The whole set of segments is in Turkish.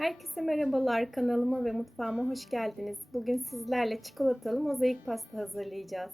Herkese merhabalar. Kanalıma ve mutfağıma hoş geldiniz. Bugün sizlerle çikolatalı mozaik pasta hazırlayacağız.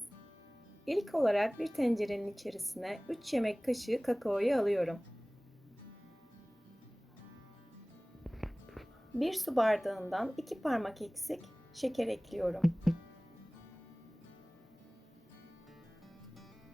İlk olarak bir tencerenin içerisine 3 yemek kaşığı kakaoyu alıyorum. 1 su bardağından 2 parmak eksik şeker ekliyorum.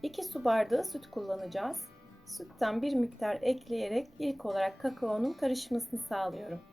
2 su bardağı süt kullanacağız. Sütten bir miktar ekleyerek ilk olarak kakaonun karışmasını sağlıyorum.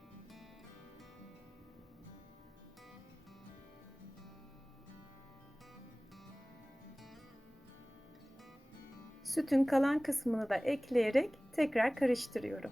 Sütün kalan kısmını da ekleyerek tekrar karıştırıyorum.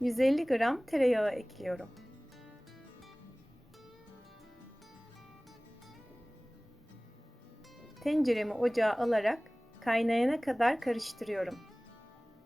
...150 gram tereyağı ekliyorum. Tenceremi ocağa alarak kaynayana kadar karıştırıyorum.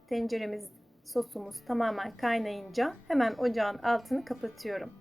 Tenceremiz sosumuz tamamen kaynayınca hemen ocağın altını kapatıyorum.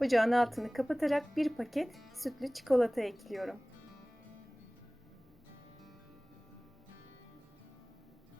Ocağın altını kapatarak bir paket sütlü çikolata ekliyorum.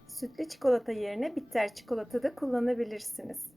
Sütlü çikolata yerine bitter çikolata da kullanabilirsiniz.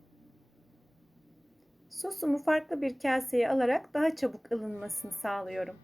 Sosumu farklı bir kaseye alarak daha çabuk ılınmasını sağlıyorum.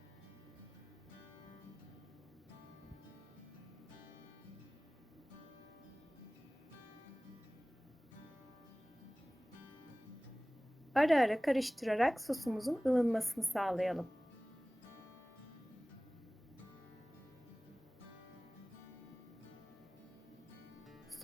Ara ara karıştırarak sosumuzun ılınmasını sağlayalım.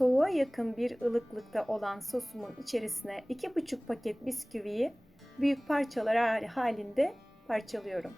Soğuğa yakın bir ılıklıkta olan sosumun içerisine 2,5 paket bisküviyi büyük parçalar halinde parçalıyorum.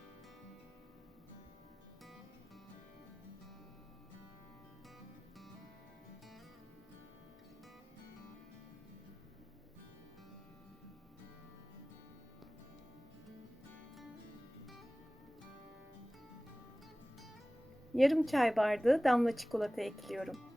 Yarım çay bardağı damla çikolata ekliyorum.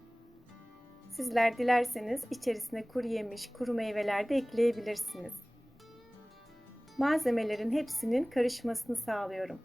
Sizler dilerseniz içerisine kuru yemiş, kuru meyveler de ekleyebilirsiniz. Malzemelerin hepsinin karışmasını sağlıyorum.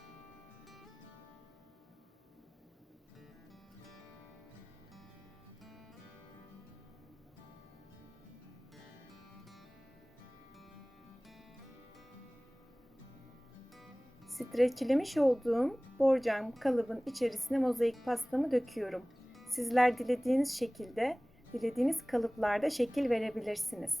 Streçlemiş olduğum borcam kalıbın içerisine mozaik pastamı döküyorum. Sizler dilediğiniz şekilde, dilediğiniz kalıplarda şekil verebilirsiniz.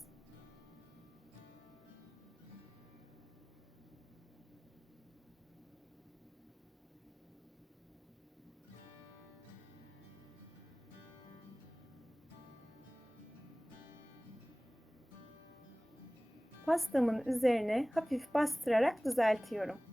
Pastamın üzerine hafif bastırarak düzeltiyorum.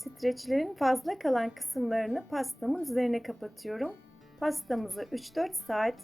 Streçlerin fazla kalan kısımlarını pastamın üzerine kapatıyorum. Pastamızı 3-4 saat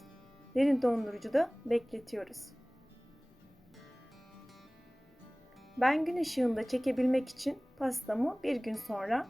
derin dondurucuda bekletiyoruz. Ben gün ışığında çekebilmek için pastamı bir gün sonra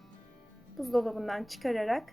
buzdolabından çıkararak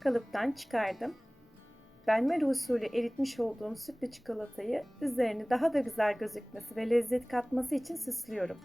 kalıptan çıkardım. Benmer usulü eritmiş olduğum sütlü çikolatayı üzerine daha da güzel gözükmesi ve lezzet katması için süslüyorum.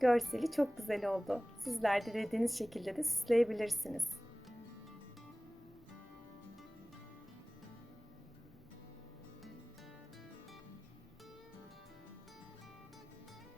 Görseli çok güzel oldu. Sizler dilediğiniz şekilde de süsleyebilirsiniz.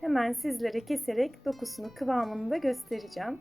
Hemen sizlere keserek dokusunu, kıvamını da göstereceğim.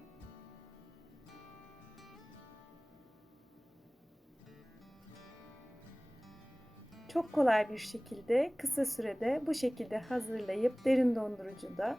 Çok kolay bir şekilde kısa sürede bu şekilde hazırlayıp derin dondurucuda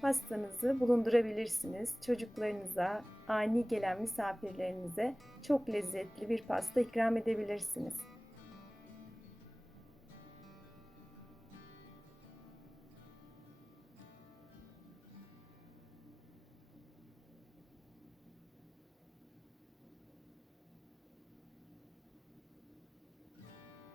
pastanızı bulundurabilirsiniz. Çocuklarınıza, ani gelen misafirlerinize çok lezzetli bir pasta ikram edebilirsiniz.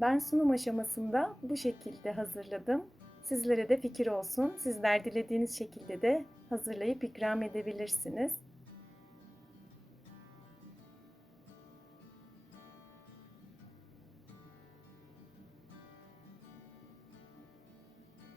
Ben sunum aşamasında bu şekilde hazırladım. Sizlere de fikir olsun. Sizler dilediğiniz şekilde de hazırlayıp ikram edebilirsiniz.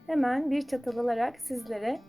Hemen bir çatal alarak sizlere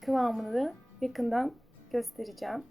kıvamını yakından göstereceğim.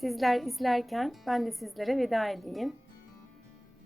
Sizler izlerken ben de sizlere veda edeyim.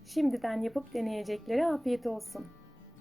Şimdiden yapıp deneyeceklere afiyet olsun.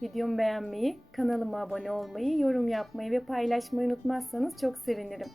Videomu beğenmeyi, kanalıma abone olmayı, yorum yapmayı ve paylaşmayı unutmazsanız çok sevinirim.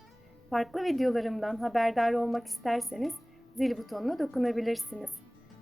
Farklı videolarımdan haberdar olmak isterseniz zil butonuna dokunabilirsiniz.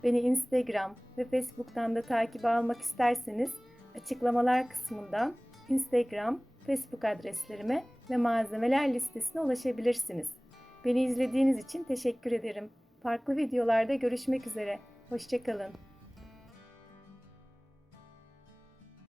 Beni Instagram ve Facebook'tan da takip almak isterseniz açıklamalar kısmından Instagram, Facebook adreslerime ve malzemeler listesine ulaşabilirsiniz. Beni izlediğiniz için teşekkür ederim. Farklı videolarda görüşmek üzere. Hoşçakalın.